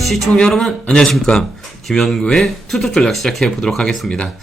시청자 여러분 안녕하십니까. 김현구의 투투 전략 시작해 보도록 하겠습니다.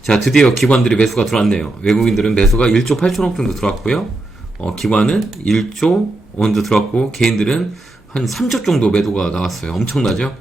자 드디어 기관들이 매수가 들어왔네요. 외국인들은 매수가 1조 8천억 정도 들어왔고요. 어, 기관은 1조 원도 들어왔고 개인들은 한 3조 정도 매도가 나왔어요. 엄청나죠?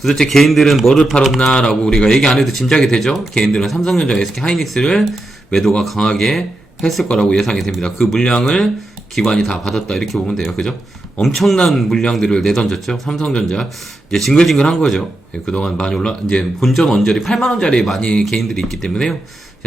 도대체 개인들은 뭐를 팔았나? 라고 우리가 얘기 안 해도 짐작이 되죠? 개인들은 삼성전자 SK 하이닉스를 매도가 강하게 했을 거라고 예상이 됩니다. 그 물량을 기관이 다 받았다. 이렇게 보면 돼요. 그죠? 엄청난 물량들을 내던졌죠. 삼성전자. 이제 징글징글한 거죠. 예, 그동안 많이 올라 이제 본전 원절이 8만 원짜리 많이 개인들이 있기 때문에요.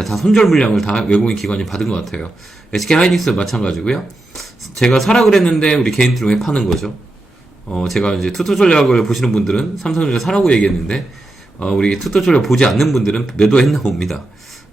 다 손절 물량을 다 외국인 기관이 받은 것 같아요. SK 하이닉스 마찬가지고요. 제가 사라 그랬는데 우리 개인들은 왜 파는 거죠? 어 제가 이제 투투 전략을 보시는 분들은 삼성전자 사라고 얘기했는데 어 우리 투투 전략 보지 않는 분들은 매도했나 봅니다.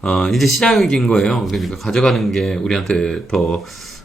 어 이제 시작인 거예요. 그러니까 가져가는 게 우리한테 더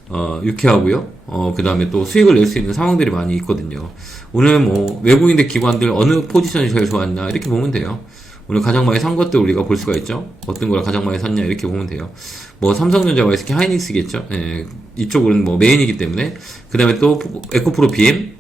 어, 유쾌하고요. 어, 그 다음에 또 수익을 낼 수 있는 상황들이 많이 있거든요. 오늘 뭐, 외국인들 기관들 어느 포지션이 제일 좋았나, 이렇게 보면 돼요. 오늘 가장 많이 산 것들 우리가 볼 수가 있죠. 어떤 걸 가장 많이 샀냐, 이렇게 보면 돼요. 뭐, 삼성전자와 SK 하이닉스겠죠. 예, 이쪽은 뭐, 메인이기 때문에. 그 다음에 또, 에코프로 BM,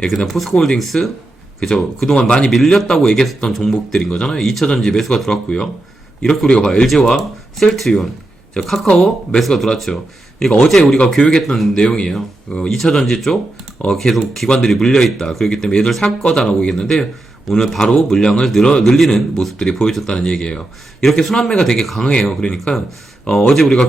예, 그 다음 포스코 홀딩스, 그죠. 그동안 많이 밀렸다고 얘기했었던 종목들인 거잖아요. 2차전지 매수가 들어왔고요. 이렇게 우리가 봐. LG와 셀트리온, 저 카카오 매수가 들어왔죠. 그러니까 어제 우리가 교육했던 내용이에요. 어, 2차 전지 쪽 어, 계속 기관들이 물려 있다. 그렇기 때문에 얘들 살 거다라고 얘기했는데 오늘 바로 물량을 늘어 늘리는 모습들이 보여줬다는 얘기예요. 이렇게 순환매가 되게 강해요. 그러니까 어, 제 우리가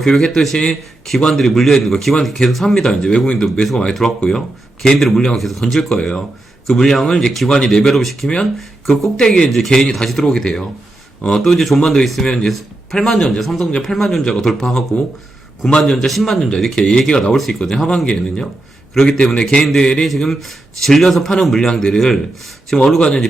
교육했듯이 기관들이 물려 있는 거 기관들이 계속 삽니다. 이제 외국인도 매수가 많이 들어왔고요. 개인들은 물량을 계속 던질 거예요. 그 물량을 이제 기관이 레벨업 시키면 그 꼭대기에 이제 개인이 다시 들어오게 돼요. 어, 또 이제 좀만 더 있으면 이제 8만 전자, 삼성전자 8만 전자가 돌파하고 9만 전자, 10만 전자 이렇게 얘기가 나올 수 있거든요. 하반기에는요. 그렇기 때문에 개인들이 지금 질려서 파는 물량들을 지금 어느 가냐 이제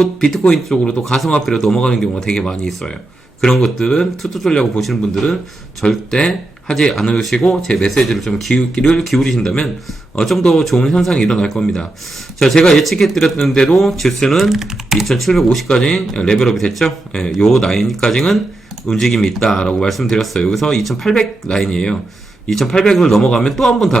비트코인 쪽으로도 가상화폐로 넘어가는 경우가 되게 많이 있어요. 그런 것들은 투투 전략을 보시는 분들은 절대 하지 않으시고 제 메시지를 좀 기울기를 기울이신다면 어, 좀 더 좋은 현상이 일어날 겁니다. 자, 제가 예측해 대로 지수는 2750까지 레벨업이 됐죠. 예, 요 라인까지는 움직임이 있다라고 말씀드렸어요. 여기서 2800 라인이에요. 2800을 넘어가면 또 한번더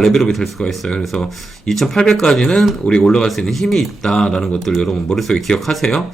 레벨업이 될 수가 있어요. 그래서 2800까지는 우리 올라갈 수 있는 힘이 있다라는 것들 여러분 머릿속에 기억하세요.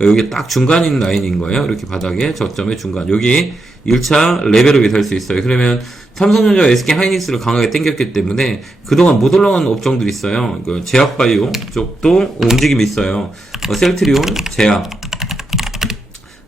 여기 딱 중간인 라인인 거예요. 이렇게 바닥에 저점의 중간. 여기 1차 레벨업이 될 수 있어요. 그러면 삼성전자 SK 하이닉스를 강하게 땡겼기 때문에 그동안 못 올라간 업종들이 있어요. 그 제약바이오 쪽도 움직임이 있어요. 어, 셀트리온, 제약.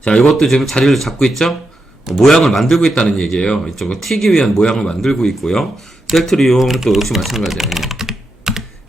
자, 이것도 지금 자리를 잡고 있죠? 어, 모양을 만들고 있다는 얘기예요. 이쪽은 튀기 위한 모양을 만들고 있고요. 셀트리온 또 역시 마찬가지예요.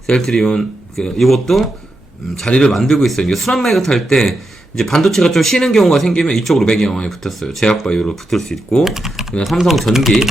셀트리온, 그, 이것도 음, 자리를 만들고 있어요. 순환매가 탈때 이제 반도체가 좀 쉬는 경우가 생기면 이쪽으로 매경화에 붙었어요. 제약바이오로 붙을 수 있고 삼성 전기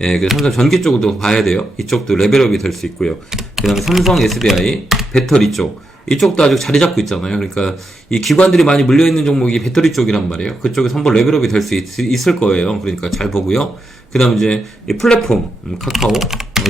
예, 그 삼성 전기 쪽도 봐야 돼요. 이쪽도 레벨업이 될 수 있고요. 그 다음에 삼성 SDI 배터리 쪽 이쪽도 아직 자리 잡고 있잖아요. 그러니까 이 기관들이 많이 물려 있는 종목이 배터리 쪽이란 말이에요. 그쪽에 한번 레벨업이 될 수 있을 거예요. 그러니까 잘 보고요. 그다음 이제 플랫폼 음, 카카오,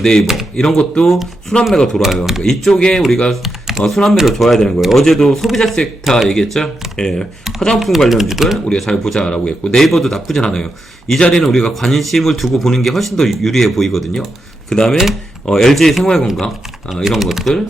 네이버 이런 것도 순환매가 돌아요. 그러니까 이쪽에 우리가 어, 순환매를 줘야 되는 거예요. 어제도 소비자 섹터 얘기했죠? 예. 화장품 관련주들 우리가 잘 보자라고 했고, 네이버도 나쁘진 않아요. 이 자리는 우리가 관심을 두고 보는 게 훨씬 더 유리해 보이거든요. 그 다음에, 어, LG 생활건강, 아, 이런 것들,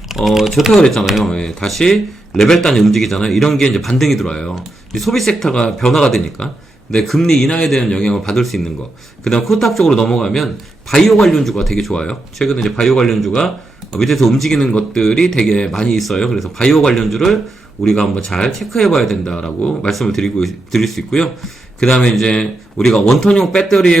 어, 좋다고 그랬잖아요. 예. 다시 레벨 단위 움직이잖아요. 이런 게 이제 반등이 들어와요. 소비 섹터가 변화가 되니까. 네, 금리 인하에 대한 영향을 받을 수 있는 거. 그 다음 코탁 쪽으로 넘어가면 바이오 관련주가 되게 좋아요. 최근에 이제 바이오 관련주가 밑에서 움직이는 것들이 되게 많이 있어요. 그래서 바이오 관련주를 우리가 한번 잘 체크해 봐야 된다라고 말씀을 드리고, 드릴 수 있고요. 그 다음에 이제 우리가 원턴용 배터리에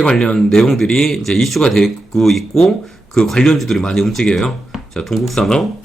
관련 내용들이 이제 이슈가 되고 있고 그 관련주들이 많이 움직여요. 자, 동국산업,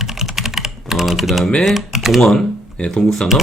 어, 그 다음에 동원, 예, 동국산업,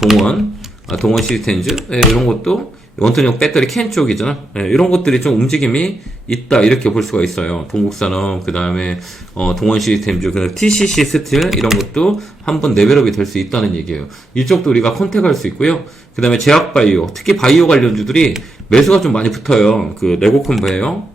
동원, 아, 동원 시스템즈, 예, 이런 것도 원톤형 배터리 캔 쪽이잖아. 네, 이런 것들이 좀 움직임이 있다 이렇게 볼 수가 있어요. 동국산업 그 다음에 어, 동원 시스템주, 그 TCC 스틸 이런 것도 한번 레벨업이 될 수 있다는 얘기예요. 이쪽도 우리가 컨택할 수 있고요. 그 다음에 제약바이오, 특히 바이오 관련주들이 매수가 좀 많이 붙어요. 그 레고콤바이오 어,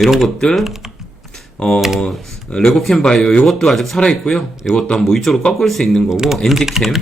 이런 것들 어, 레고캠 바이오 이것도 아직 살아있고요. 이것도 한번 뭐 이쪽으로 꺾을 수 있는 거고 엔지캠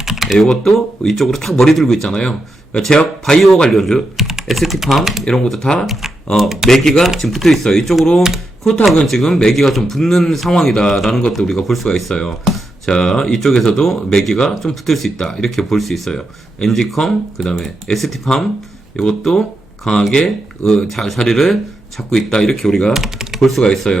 이것도 이쪽으로 탁 머리 들고 있잖아요. 그러니까 제약 바이오 관련주, ST팜 이런 것도 다 어, 매기가 지금 붙어 있어요. 이쪽으로 코탁은 지금 매기가 좀 붙는 상황이다라는 것도 우리가 볼 수가 있어요. 자, 이쪽에서도 매기가 좀 붙을 수 있다. 이렇게 볼 수 있어요. NG컴, 그 다음에 ST팜, 이것도 강하게, 어, 자, 자리를 잡고 있다. 이렇게 우리가 볼 수가 있어요.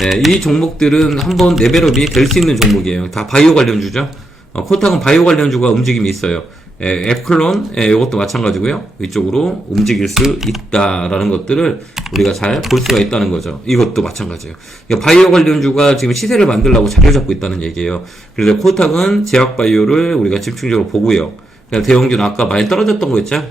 예, 이 종목들은 한번 레벨업이 될 수 있는 종목이에요. 다 바이오 관련주죠. 어, 코탁은 바이오 관련주가 움직임이 있어요. 예, 에클론, 예, 이것도 마찬가지고요. 이쪽으로 움직일 수 있다라는 것들을 우리가 잘 볼 수가 있다는 거죠. 이것도 마찬가지예요. 그러니까 바이오 관련주가 지금 시세를 만들려고 자리 잡고 있다는 얘기예요. 그래서 코탁은 제약 바이오를 우리가 집중적으로 보고요. 그냥 대형주는 아까 많이 떨어졌던 거 있죠?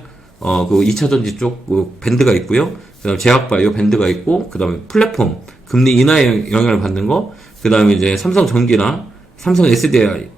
어, 그 2차 전지 쪽, 그 밴드가 있고요. 그 다음에 제약바이오 밴드가 있고, 그 다음에 플랫폼, 금리 인하에 영향을 받는 거, 그 다음에 이제 삼성 전기나 삼성 SDI,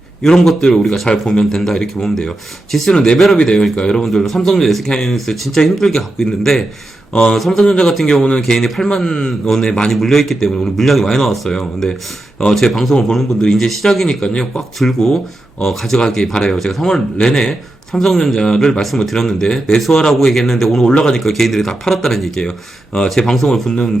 이런 것들을 우리가 잘 보면 된다 이렇게 보면 돼요. 지수는 레벨업이 돼요. 그러니까 여러분들 삼성전자 SK하이닉스 진짜 힘들게 갖고 있는데 어, 삼성전자 같은 경우는 개인이 8만 원에 많이 물려 있기 때문에 오늘 물량이 많이 나왔어요. 근데 어, 제 방송을 보는 분들이 이제 시작이니까요. 꽉 들고 어, 가져가기 바래요. 제가 3월 내내 삼성전자를 말씀을 드렸는데 매수하라고 얘기했는데 오늘 올라가니까 개인들이 다 팔았다는 얘기예요. 어, 제 방송을 듣는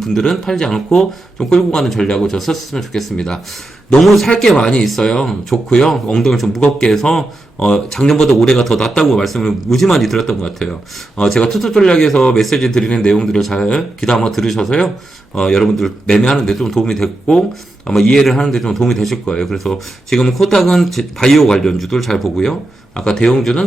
분들은 팔지 않고 좀 끌고 가는 전략을 저 썼으면 좋겠습니다. 너무 살 게 많이 있어요. 좋고요. 엉덩이를 좀 무겁게 해서 어, 작년보다 올해가 더 낫다고 말씀을 무지 많이 드렸던 것 같아요. 어, 제가 투투 전략에서 메시지 드리는 내용들을 잘 귀담아 들으셔서요. 어, 여러분들 매매하는데 좀 도움이 됐고 아마 이해를 하는데 좀 도움이 되실 거예요. 그래서 지금은 코닥은 제- 바이오 관련주들 잘 보고요. 아까 대형주는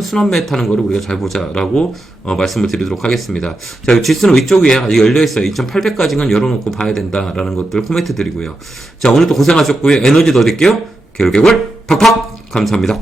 순환매 타는 거를 우리가 잘 보자라고 어, 말씀을 드리도록 하겠습니다. 자, 지수는 위쪽에 아직 열려 있어요. 2,800까지는 열어놓고 봐야 된다라는 것들 코멘트 드리고요. 자, 오늘 또 고생하셨고요. 에너지 더 드릴게요. 개울개굴 팍팍 감사합니다.